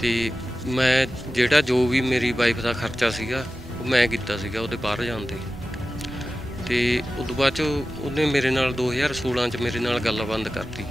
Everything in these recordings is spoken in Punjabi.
ਤੇ ਮੈਂ ਜਿਹੜਾ ਜੋ ਵੀ ਮੇਰੀ ਵਾਈਫ ਦਾ ਖਰਚਾ ਸੀਗਾ, ਉਹ ਮੈਂ ਕੀਤਾ ਸੀਗਾ ਉਹਦੇ ਬਾਹਰ ਜਾਣ ਤੇ। ਤੇ ਉਸ ਤੋਂ ਬਾਅਦ ਚ ਉਹਨੇ ਮੇਰੇ ਨਾਲ 2016 ਚ ਮੇਰੇ ਨਾਲ ਗੱਲ ਬੰਦ ਕਰਤੀ।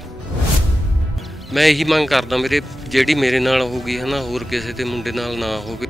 ਮੈਂ ਇਹੀ ਮੰਗ ਕਰਦਾ ਮੇਰੇ ਜਿਹੜੀ ਮੇਰੇ ਨਾਲ ਹੋ ਹੋਊਗੀ ਹਨਾ, ਹੋਰ ਕਿਸੇ ਤੇ ਮੁੰਡੇ ਨਾਲ ਨਾ ਹੋਵੇ।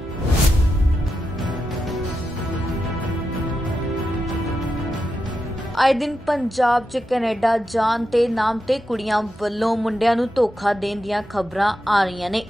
ਆਏ ਦਿਨ ਪੰਜਾਬ 'ਚ ਕੈਨੇਡਾ ਜਾਣ ਤੇ ਨਾਮ ਤੇ ਕੁੜੀਆਂ ਵੱਲੋਂ ਮੁੰਡਿਆਂ ਨੂੰ ਧੋਖਾ ਦੇਣ ਦੀਆਂ ਖਬਰਾਂ ਆ ਰਹੀਆਂ ਨੇ।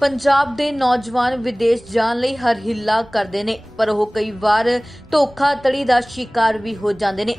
ਪੰਜਾਬ ਦੇ ਨੌਜਵਾਨ ਵਿਦੇਸ਼ ਜਾਣ ਲਈ ਹਰ ਹਿੱਲਾ ਕਰਦੇ ਨੇ, ਪਰ ਉਹ ਕਈ ਵਾਰ ਧੋਖਾ ਧੋਖਾਧੜੀ ਦਾ ਸ਼ਿਕਾਰ ਵੀ ਹੋ ਜਾਂਦੇ ਨੇ।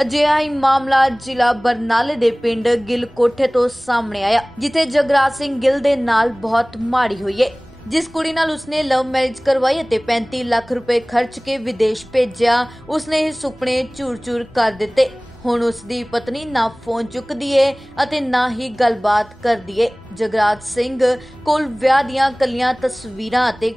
ਅਜਿਹਾ ਹੀ ਮਾਮਲਾ ਜ਼ਿਲ੍ਹਾ ਬਰਨਾਲੇ ਦੇ ਪਿੰਡ ਗਿੱਲ ਕੋਠੇ ਤੋਂ ਸਾਹਮਣੇ ਆਇਆ, ਜਿੱਥੇ ਜਗਰਾਜ ਸਿੰਘ ਗਿੱਲ ਦੇ ਨਾਲ ਬਹੁਤ ਮਾੜੀ ਹੋਈ ਹੈ। ਜਿਸ ਕੁੜੀ ਨਾਲ ਉਸਨੇ ਲਵ ਮੈਰਿਜ ਕਰਵਾਈ ਅਤੇ 35 ਲੱਖ ਰੁਪਏ ਖਰਚ ਕੇ ਵਿਦੇਸ਼ ਭੇਜਿਆ, ਉਸਨੇ ਇਹ ਸੁਪਨੇ ਚੂਰ-ਚੂਰ ਕਰ ਦਿੱਤੇ। ਹੁਣ ਉਸ ਦੀ ਪਤਨੀ ਨਾ ਫੋਨ ਚੁੱਕਦੀ ਏ ਅਤੇ ਨਾ ਹੀ ਗੱਲਬਾਤ ਕਰਦੀ ਏ। ਜਗਰਾਜ ਸਿੰਘ ਕੋਲ ਵਿਆਹ ਦੀਆਂ ਕੱਲੀਆਂ ਤਸਵੀਰਾਂ ਅਤੇ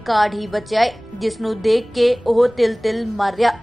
ਕਾਰਡ ਹੀ ਬਚਿਆ ਏ, ਜਿਸ ਨੂੰ ਦੇਖ ਕੇ ਉਹ ਤਿਲ-ਤਿਲ ਮਰ ਰਿਹਾ।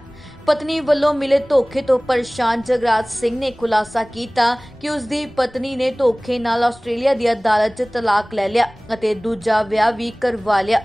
ਪਤਨੀ ਵੱਲੋਂ ਮਿਲੇ ਧੋਖੇ ਤੋਂ ਪਰੇਸ਼ਾਨ ਜਗਰਾਜ ਸਿੰਘ ਨੇ ਖੁਲਾਸਾ ਕੀਤਾ ਕਿ ਉਸ ਦੀ ਪਤਨੀ ਨੇ ਧੋਖੇ ਨਾਲ ਆਸਟ੍ਰੇਲੀਆ ਦੀ ਅਦਾਲਤ 'ਚ ਤਲਾਕ ਲੈ ਲਿਆ ਅਤੇ ਦੂਜਾ ਵਿਆਹ ਵੀ ਕਰਵਾ ਲਿਆ।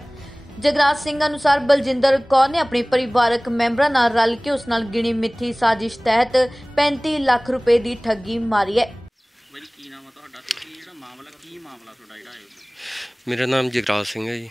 ਜਗਰਾਜ ਸਿੰਘ ਅਨੁਸਾਰ ਬਲਜਿੰਦਰ ਕੌਰ ਨੇ ਆਪਣੇ ਪਰਿਵਾਰਕ ਮੈਂਬਰਾਂ ਨਾਲ ਰਲ ਕੇ ਉਸ ਨਾਲ ਗਿਣੀ ਮਿੱਥੀ ਸਾਜ਼ਿਸ਼ ਤਹਿਤ 35 ਲੱਖ ਰੁਪਏ ਦੀ ਠੱਗੀ ਮਾਰੀ ਹੈ। ਬਾਈ ਕੀ ਨਾਮ ਆ ਤੁਹਾਡਾ ਤੇ ਕੀ ਜਿਹੜਾ ਮਾਮਲਾ ਕੀ ਮਾਮਲਾ ਤੁਹਾਡਾ ਜਿਹੜਾ ਹੈ ਮੇਰਾ ਨਾਮ ਜਗਰਾਜ ਸਿੰਘ ਹੈ ਜੀ।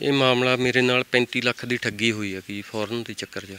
ਇਹ ਮਾਮਲਾ ਮੇਰੇ ਨਾਲ 35 ਲੱਖ ਦੀ ਠੱਗੀ ਹੋਈ ਹੈ ਜੀ ਫੌਰਨ ਦੇ ਚੱਕਰ 'ਚ।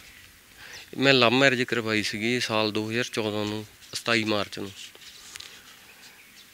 ਮੈਂ ਲਵ ਮੈਰਿਜ ਕਰਵਾਈ ਸੀਗੀ ਸਾਲ 2014 ਨੂੰ 27 ਮਾਰਚ ਨੂੰ।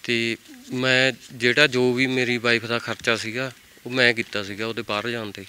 ਤੇ ਮੈਂ ਜਿਹੜਾ ਜੋ ਵੀ ਮੇਰੀ ਵਾਈਫ ਦਾ ਖਰਚਾ ਸੀਗਾ ਉਹ ਮੈਂ ਕੀਤਾ ਸੀਗਾ ਉਹਦੇ ਬਾਹਰ ਜਾਣ ਤੇ।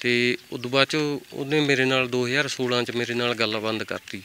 ਤੇ ਉਸ ਤੋਂ ਬਾਅਦ ਚ ਉਹਨੇ ਮੇਰੇ ਨਾਲ 2016 ਚ ਮੇਰੇ ਨਾਲ ਗੱਲ ਬੰਦ ਕਰਤੀ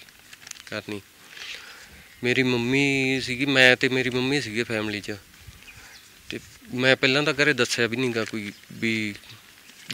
ਕਰਨੀ। ਮੇਰੀ ਮੰਮੀ ਸੀਗੀ, ਮੈਂ ਤੇ ਮੇਰੀ ਮੰਮੀ ਸੀਗੇ ਫੈਮਿਲੀ 'ਚ। ਤੇ ਮੈਂ ਪਹਿਲਾਂ ਤਾਂ ਘਰੇ ਦੱਸਿਆ ਵੀ ਨਹੀਂਗਾ ਕੋਈ ਵੀ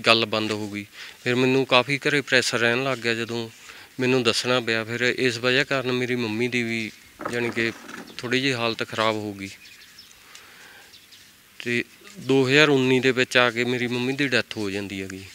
ਗੱਲ ਬੰਦ ਹੋ ਗਈ। ਫਿਰ ਮੈਨੂੰ ਕਾਫੀ ਘਰੇ ਪ੍ਰੈਸ਼ਰ ਰਹਿਣ ਲੱਗ ਗਿਆ ਜਦੋਂ ਮੈਨੂੰ ਦੱਸਣਾ ਪਿਆ। ਫਿਰ ਇਸ ਵਜ੍ਹਾ ਕਾਰਨ ਮੇਰੀ ਮੰਮੀ ਦੀ ਵੀ ਯਾਨੀ ਕਿ ਥੋੜੀ ਜਿਹੀ ਹਾਲਤ ਖਰਾਬ ਹੋ ਗਈ। ਤੇ 2019 ਦੇ ਵਿੱਚ ਆ ਕੇ ਮੇਰੀ ਮੰਮੀ ਦੀ ਡੈਥ ਹੋ ਜਾਂਦੀ ਹੈਗੀ।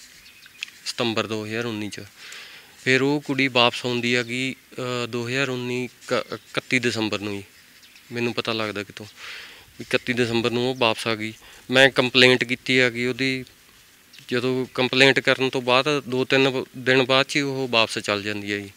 ਸਤੰਬਰ 2019 ਚ। ਫਿਰ ਉਹ ਕੁੜੀ ਵਾਪਸ ਆਉਂਦੀ ਹੈਗੀ ਅ, 2019 ਕ- 31 ਦਸੰਬਰ ਨੂੰ ਹੀ। ਮੈਨੂੰ ਪਤਾ ਲੱਗਦਾ ਕਿਤੋਂ। ਵੀ 31 ਦਸੰਬਰ ਨੂੰ ਉਹ ਵਾਪਸ ਆ ਗਈ। ਮੈਂ ਕੰਪਲੇਂਟ ਕੀਤੀ ਹੈਗੀ ਉਹਦੀ। ਜਦੋਂ ਕੰਪਲੇਂਟ ਕਰਨ ਤੋਂ ਬਾਅਦ ਦੋ ਤਿੰਨ ਬ- ਦਿਨ ਬਾਅਦ 'ਚ ਹੀ ਉਹ ਵਾਪਸ ਚੱਲ ਜਾਂਦੀ ਹੈ ਜੀ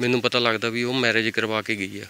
ਮੈਨੂੰ ਪਤਾ ਲੱਗਦਾ ਵੀ ਉਹ ਮੈਰਿਜ ਕਰਵਾ ਕੇ ਗਈ ਆ।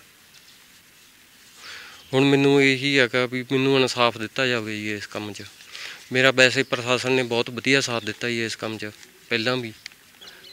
ਹੁਣ ਮੈਨੂੰ ਇਹੀ ਹੈਗਾ ਵੀ ਮੈਨੂੰ ਇਨਸਾਫ ਦਿੱਤਾ ਜਾਵੇ ਜੀ ਇਸ ਕੰਮ 'ਚ। ਮੇਰਾ ਵੈਸੇ ਪ੍ਰਸ਼ਾਸਨ ਨੇ ਬਹੁਤ ਵਧੀਆ ਸਾਥ ਦਿੱਤਾ ਜੀ ਇਸ ਕੰਮ 'ਚ, ਪਹਿਲਾਂ ਵੀ।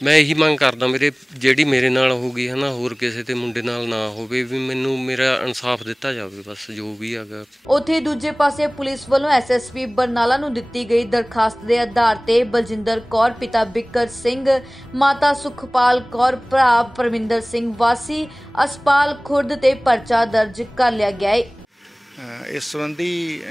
ਮੈਂ ਇਹੀ ਮੰਗ ਕਰਦਾ ਮੇਰੇ ਜਿਹੜੀ ਮੇਰੇ ਨਾਲ ਹੋਊਗੀ ਹਨਾ ਹੋਰ ਕਿਸੇ ਤੇ ਮੁੰਡੇ ਨਾਲ ਨਾ ਹੋਵੇ ਵੀ ਮੈਨੂੰ ਮੇਰਾ ਇਨਸਾਫ ਦਿੱਤਾ ਜਾਵੇ ਬਸ ਜੋ ਵੀ ਹੈਗਾ। ਉੱਥੇ ਦੂਜੇ ਪਾਸੇ ਪੁਲਿਸ ਵੱਲੋਂ ਐਸਐਸਪੀ ਬਰਨਾਲਾ ਨੂੰ ਦਿੱਤੀ ਗਈ ਦਰਖਾਸਤ ਦੇ ਆਧਾਰ ਤੇ ਬਲਜਿੰਦਰ ਕੌਰ ਪਿਤਾ ਬਿੱਕਰ ਸਿੰਘ ਮਾਤਾ ਸੁਖਪਾਲ ਕੌਰ ਭਰਾ ਪਰਮਿੰਦਰ ਸਿੰਘ ਵਾਸੀ ਅਸਪਾਲ ਖੁਰਦ ਤੇ ਪਰਚਾ ਦਰਜ ਕਰ ਲਿਆ ਗਿਆ ਹੈ ਇਸ ਸੰਬੰਧੀ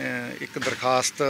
ਇੱਕ ਦਰਖਾਸਤ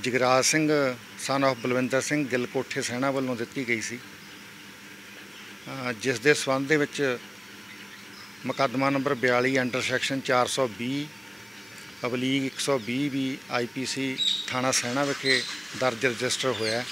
ਜਗਰਾਜ ਸਿੰਘ ਸਨ of ਬਲਵਿੰਦਰ ਸਿੰਘ ਗਿੱਲ ਕੋਠੇ ਸੈਣਾ ਵੱਲੋਂ ਦਿੱਤੀ ਗਈ ਸੀ। ਜਿਸ ਦੇ ਸਬੰਧ ਦੇ ਵਿੱਚ ਮੁਕੱਦਮਾ ਨੰਬਰ 42 ਅੰਡਰ ਸੈਕਸ਼ਨ 420 ਅਬਲੀਗ 120 ਵੀ ਆਈਪੀਸੀ ਥਾਣਾ ਸੈਣਾ ਵਿਖੇ ਦਰਜ ਰਜਿਸਟਰ ਹੋਇਆ ਹੈ।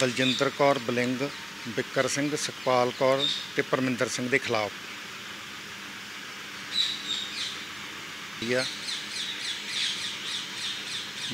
ਬਲਜਿੰਦਰ ਕੌਰ ਬਲਿੰਗ, ਬਿੱਕਰ ਸਿੰਘ, ਸੁਖਪਾਲ ਕੌਰ ਤੇ ਪਰਮਿੰਦਰ ਸਿੰਘ ਦੇ ਖਿਲਾਫ ਆ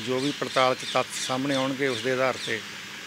ਜੋ ਵੀ ਪੜਤਾਲ ਚ ਤੱਥ ਸਾਹਮਣੇ ਆਉਣਗੇ, ਉਸ ਦੇ ਆਧਾਰ ਤੇ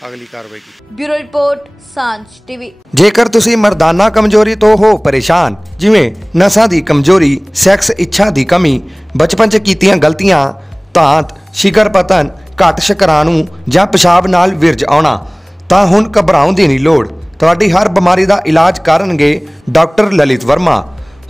ਅਗਲੀ ਕਾਰਵਾਈ ਕੀਤੀ। Bureau report Sanjh TV. ਜੇਕਰ ਤੁਸੀਂ ਮਰਦਾਨਾ ਕਮਜ਼ੋਰੀ ਤੋਂ ਹੋ ਪਰੇਸ਼ਾਨ ਜਿਵੇਂ ਨਸਾਂ ਦੀ ਕਮਜ਼ੋਰੀ ਸੈਕਸ ਇੱਛਾ ਦੀ ਕਮੀ ਬਚਪਨ 'ਚ ਕੀਤੀਆਂ ਗਲਤੀਆਂ ਧਾਤ ਸ਼ਿਕਰ ਪਤਨ ਘੱਟ ਸ਼ੁਕਰਾਣੂ ਜਾਂ ਪਿਸ਼ਾਬ ਨਾਲ ਵਿਰਜ ਆਉਣਾ ਤਾਂ ਹੁਣ ਘਬਰਾਉਣ ਦੀ ਨਹੀਂ ਲੋੜ। ਤੁਹਾਡੀ ਹਰ ਬਿਮਾਰੀ ਦਾ ਇਲਾਜ ਕਰਨਗੇ ਡਾਕਟਰ ਲਲਿਤ ਵਰਮਾ।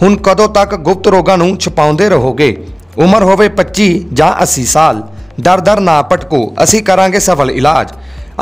ਹੁਣ ਕਦੋਂ ਤੱਕ ਗੁਪਤ ਰੋਗਾਂ ਨੂੰ ਛੁਪਾਉਂਦੇ ਰਹੋਗੇ? ਉਮਰ ਹੋਵੇ 25 ਜਾਂ 80 ਸਾਲ। ਦਰ ਦਰ ਨਾ ਭਟਕੋ। ਅਸੀਂ ਕਰਾਂਗੇ ਸਫਲ ਇਲਾਜ।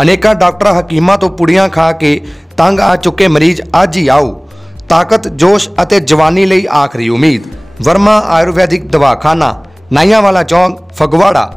ਅਨੇਕਾਂ ਡਾਕਟਰ ਹਕੀਮਾਂ ਤੋਂ ਪੁੜੀਆਂ ਖਾ ਕੇ ਤੰਗ ਆ ਚੁੱਕੇ ਮਰੀਜ਼ ਅੱਜ ਹੀ ਆਓ। ਤਾਕਤ, ਜੋਸ਼ ਅਤੇ ਜਵਾਨੀ ਲਈ ਆਖਰੀ ਉਮੀਦ। ਵਰਮਾ ਆਯੁਰਵੈਦਿਕ ਦਵਾਖਾਨਾ ਨਾਈਆਂ ਵਾਲਾ ਚੌਂਕ, ਫਗਵਾੜਾ।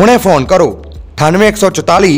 ਹੁਣੇ ਫੋਨ ਕਰੋ 98144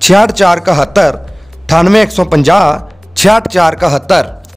66471 98150 66471